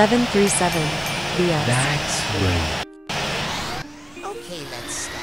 737 VS. That's right. Okay, let's start.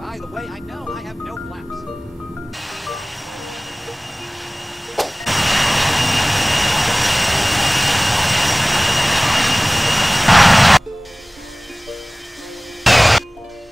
By the way, I know I have no flaps.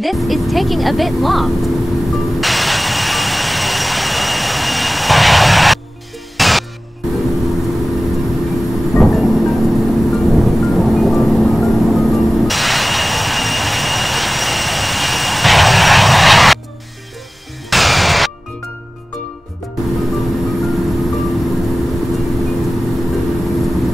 This is taking a bit long.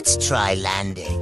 Let's try landing.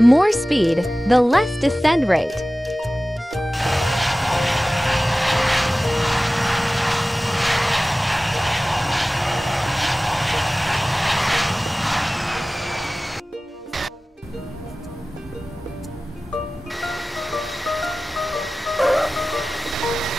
More speed, the less descent rate.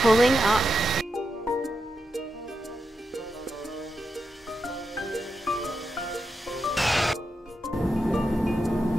Pulling up.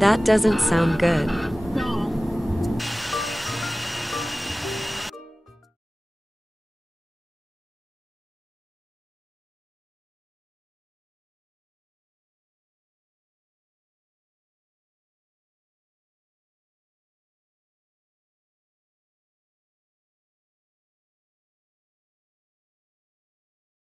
That doesn't sound good.